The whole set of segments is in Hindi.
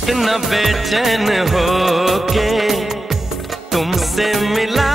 कितना बेचैन हो के तुमसे मिला।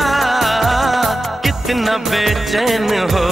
कितना बेचैन हो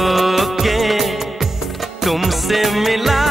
के तुमसे मिला।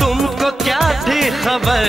तुमको क्या थी खबर?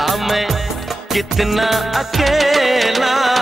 था मैं कितना अकेला।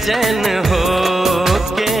बेचैन हो के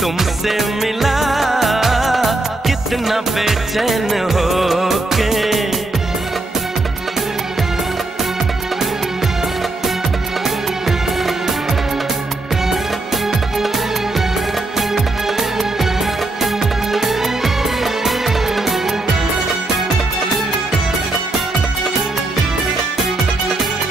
तुमसे मिला कितना बेचैन हो के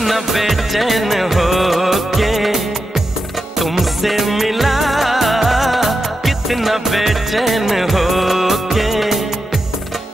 कितना बेचैन हो के तुमसे मिला। कितना बेचैन हो के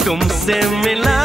तुमसे मिला।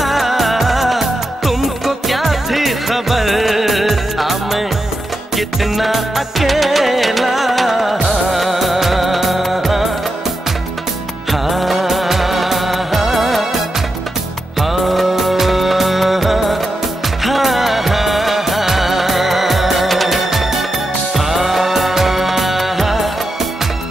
तुमको क्या थी खबर? था मैं कितना अकेला